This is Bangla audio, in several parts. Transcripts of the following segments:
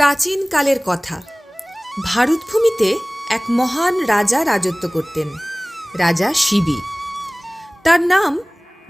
প্রাচীনকালের কথা। ভারতভূমিতে এক মহান রাজা রাজত্ব করতেন, রাজা শিবি তার নাম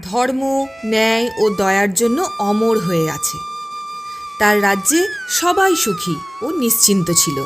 ধর্ম, ন্যায় ও দয়ার জন্য অমর হয়ে আছে। তার রাজ্যে সবাই সুখী ও নিশ্চিন্ত ছিল।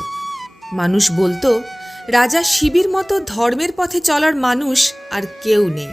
মানুষ বলতো, রাজা শিবির মতো ধর্মের পথে চলার মানুষ আর কেউ নেই।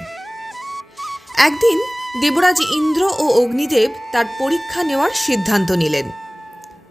একদিন দেবরাজ ইন্দ্র ও অগ্নিদেব তার পরীক্ষা নেওয়ার সিদ্ধান্ত নিলেন।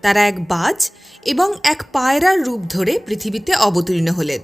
তারা এক বাজ এবং এক পায়রার রূপ ধরে পৃথিবীতে অবতীর্ণ হলেন।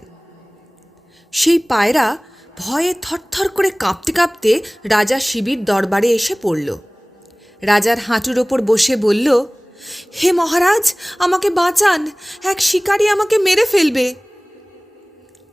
সেই পায়রা ভয়ে থরথর করে কাঁপতে কাঁপতে রাজা শিবির দরবারে এসে পড়ল। রাজার হাঁটুর ওপর বসে বলল, হে মহারাজ, আমাকে বাঁচান। এক শিকারী আমাকে মেরে ফেলবে।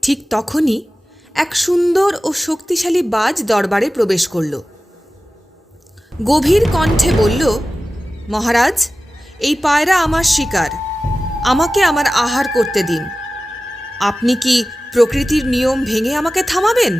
ঠিক তখনই এক সুন্দর ও শক্তিশালী বাজ দরবারে প্রবেশ করল। গভীর কণ্ঠে বলল, মহারাজ এই পায়রা আমার শিকার। আমাকে আমার আহার করতে দিন। আপনি কি প্রকৃতির নিয়ম ভেঙে আমাকে থামাবেন?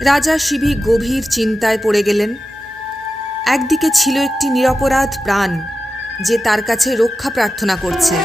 রাজা শিবি গভীর চিন্তায় পড়ে গেলেন। একদিকে ছিল একটি নিরপরাধ প্রাণ যে তার কাছে রক্ষা প্রার্থনা করছে,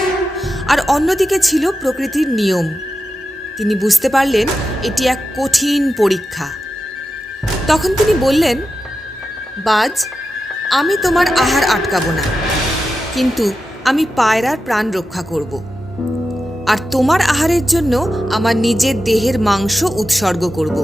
আর অন্যদিকে ছিল প্রকৃতির নিয়ম। তিনি বুঝতে পারলেন এটি এক কঠিন পরীক্ষা। তখন তিনি বললেন, বাজ, আমি তোমার আহার আটকাবো না। কিন্তু আমি পায়রার প্রাণ রক্ষা করব। আর তোমার আহারের জন্য আমার নিজের দেহের মাংস উৎসর্গ করব।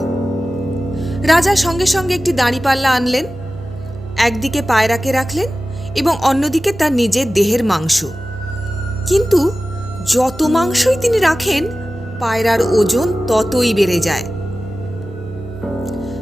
রাজা সঙ্গে সঙ্গে একটি দাঁড়িপাল্লা আনলেন, একদিকে পায়রাকে রাখলেন এবং অন্যদিকে তার নিজের দেহের মাংস। কিন্তু যত মাংসই তিনি রাখেন, পায়রার ওজন ততই বেড়ে যায়।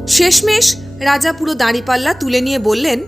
শেষমেশ রাজা পুরো দাঁড়িপাল্লা তুলে নিয়ে বললেন,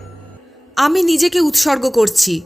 আমি নিজেকে উৎসর্গ করছি।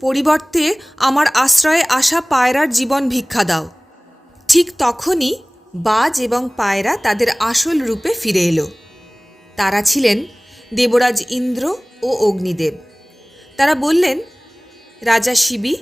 পরিবর্তে আমার আশ্রয়ে আসা পায়রার জীবন ভিক্ষা দাও। ঠিক তখনই বাজ এবং পায়রা তাদের আসল রূপে ফিরে এলো। তারা ছিলেন দেবরাজ ইন্দ্র ও অগ্নিদেব। তারা বললেন, রাজা শিবি,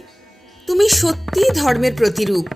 তুমি সত্যিই ধর্মের প্রতিরূপ।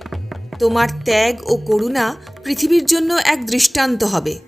তোমার ত্যাগ ও করুণা পৃথিবীর জন্য এক দৃষ্টান্ত হবে।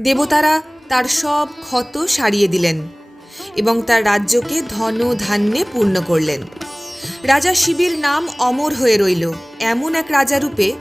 দেবতারা তার সব ক্ষত সারিয়ে দিলেন। এবং তার রাজ্যকে ধন ধান্যে পূর্ণ করলেন। রাজা শিবির নাম অমর হয়ে রইল, এমন এক রাজারূপে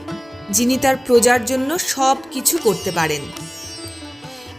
যিনি তার প্রজার জন্য সব কিছু করতে পারেন।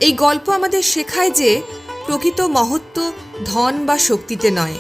এই গল্প আমাদের শেখায় যে প্রকৃত মহত্ব ধন বা শক্তিতে নয়,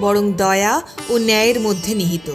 বরং দয়া ও ন্যায়ের মধ্যে নিহিত।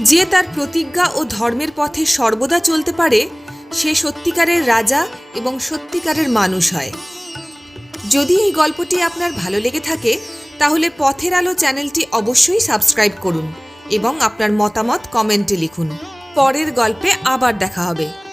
যে তার প্রতিজ্ঞা ও ধর্মের পথে সর্বদা চলতে পারে, সে সত্যিকারের রাজা এবং সত্যিকারের মানুষ হয়। যদি এই গল্পটি আপনার ভালো লেগে থাকে, তাহলে পথের আলো চ্যানেলটি অবশ্যই সাবস্ক্রাইব করুন এবং আপনার মতামত কমেন্টে লিখুন। পরের গল্পে আবার দেখা হবে।